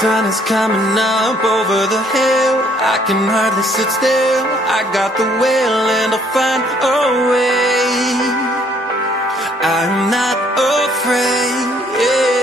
sun is coming up over the hill. I can hardly sit still. I got the will and I'll find a way. I'm not afraid Waiting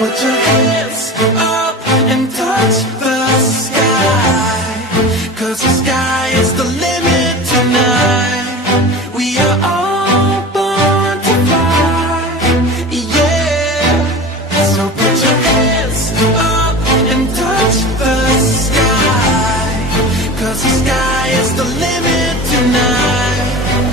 put your hands up and touch the sky. Cause the sky is the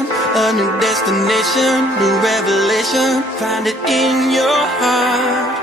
a new destination, new revelation. Find it in your heart.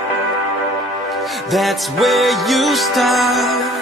That's where you start.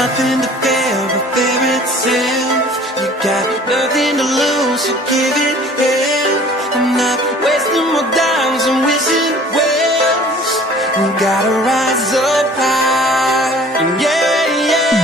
Nothing to fear but fear itself. You got nothing to lose, so give it hell. I'm not wasting my dimes and wishing wells. We gotta rise up high. Yeah, yeah.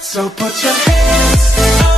So put your hands